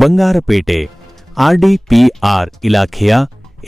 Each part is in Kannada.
ಬಂಗಾರಪೇಟೆ ಆರ್ಡಿಪಿಆರ್ ಇಲಾಖೆಯ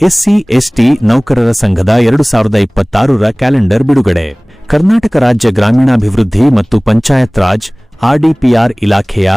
ಎಸ್ಸಿ, ಎಸ್ಟಿ ನೌಕರರ ಸಂಘದ ಎರಡು ಸಾವಿರದ ಇಪ್ಪತ್ತಾರರ ಕ್ಯಾಲೆಂಡರ್ ಬಿಡುಗಡೆ. ಕರ್ನಾಟಕ ರಾಜ್ಯ ಗ್ರಾಮೀಣಾಭಿವೃದ್ಧಿ ಮತ್ತು ಪಂಚಾಯತ್ ರಾಜ್ ಆರ್ಡಿಪಿಆರ್ ಇಲಾಖೆಯ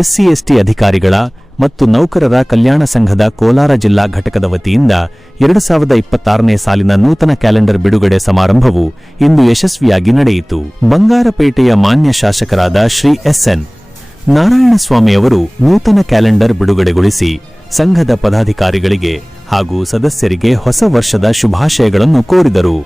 ಎಸ್ಸಿ, ಎಸ್ಟಿ ಅಧಿಕಾರಿಗಳ ಮತ್ತು ನೌಕರರ ಕಲ್ಯಾಣ ಸಂಘದ ಕೋಲಾರ ಜಿಲ್ಲಾ ಘಟಕದ ವತಿಯಿಂದ ಎರಡು ಸಾವಿರದ ಇಪ್ಪತ್ತಾರನೇ ಸಾಲಿನ ನೂತನ ಕ್ಯಾಲೆಂಡರ್ ಬಿಡುಗಡೆ ಸಮಾರಂಭವು ಇಂದು ಯಶಸ್ವಿಯಾಗಿ ನಡೆಯಿತು. ಬಂಗಾರಪೇಟೆಯ ಮಾನ್ಯ ಶಾಸಕರಾದ ಶ್ರೀ ಎಸ್ಎನ್ ನಾರಾಯಣಸ್ವಾಮಿಯವರು ನೂತನ ಕ್ಯಾಲೆಂಡರ್ ಬಿಡುಗಡೆಗೊಳಿಸಿ ಸಂಘದ ಪದಾಧಿಕಾರಿಗಳಿಗೆ ಹಾಗೂ ಸದಸ್ಯರಿಗೆ ಹೊಸ ವರ್ಷದ ಶುಭಾಶಯಗಳನ್ನು ಕೋರಿದರು.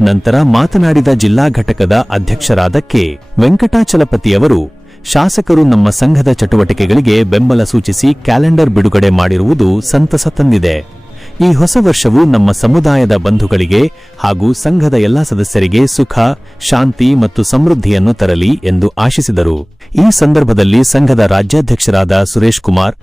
ನಂತರ ಮಾತನಾಡಿದ ಜಿಲ್ಲಾ ಘಟಕದ ಅಧ್ಯಕ್ಷರಾದ ಕೆ. ವೆಂಕಟಾಚಲಪತಿಯವರು ಶಾಸಕರು ನಮ್ಮ ಸಂಘದ ಚಟುವಟಿಕೆಗಳಿಗೆ ಬೆಂಬಲ ಸೂಚಿಸಿ ಕ್ಯಾಲೆಂಡರ್ ಬಿಡುಗಡೆ ಮಾಡಿರುವುದು ಸಂತಸ ತಂದಿದೆ. ಈ ಹೊಸ ವರ್ಷವು ನಮ್ಮ ಸಮುದಾಯದ ಬಂಧುಗಳಿಗೆ ಹಾಗೂ ಸಂಘದ ಎಲ್ಲಾ ಸದಸ್ಯರಿಗೆ ಸುಖ, ಶಾಂತಿ ಮತ್ತು ಸಮೃದ್ಧಿಯನ್ನು ತರಲಿ ಎಂದು ಆಶಿಸಿದರು. ಈ ಸಂದರ್ಭದಲ್ಲಿ ಸಂಘದ ರಾಜ್ಯಾಧ್ಯಕ್ಷರಾದ ಸುರೇಶ್ ಕುಮಾರ್,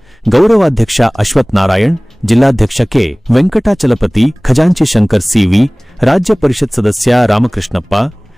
ಗೌರವಾಧ್ಯಕ್ಷ ಅಶ್ವಥ್ ನಾರಾಯಣ್, ಜಿಲ್ಲಾಧ್ಯಕ್ಷ ಕೆ. ವೆಂಕಟಾಚಲಪತಿ, ಖಜಾಂಚಿ ಶಂಕರ್ ಸಿವಿ ರಾಜ್ಯ ಪರಿಷತ್ ಸದಸ್ಯ ರಾಮಕೃಷ್ಣಪ್ಪ,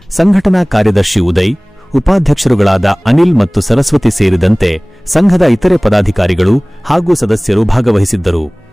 ಸಂಘಟನಾ ಕಾರ್ಯದರ್ಶಿ ಉದಯ್, ಉಪಾಧ್ಯಕ್ಷರುಗಳಾದ ಅನಿಲ್ ಮತ್ತು ಸರಸ್ವತಿ ಸೇರಿದಂತೆ ಸಂಘದ ಇತರೆ ಪದಾಧಿಕಾರಿಗಳು ಹಾಗೂ ಸದಸ್ಯರು ಭಾಗವಹಿಸಿದ್ದರು.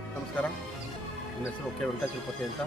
ಹೆಸರು ಕೆ ಅಂತ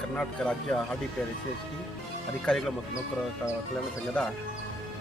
ಕರ್ನಾಟಕ ರಾಜ್ಯ R D C S S T ಅಧಿಕಾರಿಗಳು ಮತ್ತು ನೌಕರರ ಕಲ್ಯಾಣ ಸಂಘದ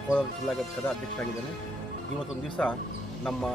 ಕೋಲಾರ ಜಿಲ್ಲಾ ಘಟಕದ ಅಧ್ಯಕ್ಷರಾಗಿದ್ದೇನೆ. ಇವತ್ತೊಂದು ದಿವಸ ನಮ್ಮ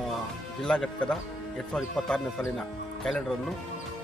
ಜಿಲ್ಲಾ ಘಟಕದ ಎರಡು ಸಾವಿರದ ಇಪ್ಪತ್ತಾರನೇ ಸಾಲಿನ ಕ್ಯಾಲೆಂಡರನ್ನು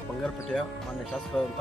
ಬಂಗಾರಪೇಟೆಯ ಮಾನ್ಯ ಶಾಸಕರಾದಂಥ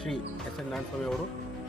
ಶ್ರೀ ಎಸ್ ಎನ್ ನಾರಾಯಣಸ್ವಾಮಿ ಅವರು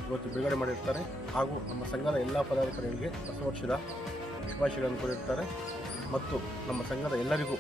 ಇವತ್ತು ಬಿಡುಗಡೆ ಮಾಡಿರ್ತಾರೆ ಹಾಗೂ ನಮ್ಮ ಸಂಘದ ಎಲ್ಲ ಪದಾಧಿಕಾರಿಗಳಿಗೆ ಹೊಸ ವರ್ಷದ ಶುಭಾಶಯಗಳನ್ನು ಕೋರಿರ್ತಾರೆ. ಮತ್ತು ನಮ್ಮ ಸಂಘದ ಎಲ್ಲರಿಗೂ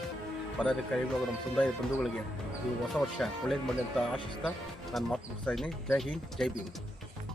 ಪದಾಧಿಕಾರಿಗಳು ಹಾಗೂ ನಮ್ಮ ಸಮುದಾಯ ಬಂಧುಗಳಿಗೆ ಈ ಹೊಸ ವರ್ಷ ಒಳ್ಳೇದು ಮಾಡಿದಂಥ ಅಂತ ಆಶಿಸ್ತಾ ನಾನು ಮಾತು ಮುಗಿಸ್ತಾ ಇದ್ದೀನಿ. ಜೈ ಹಿಂದ್, ಜೈ ಭೀಮ್.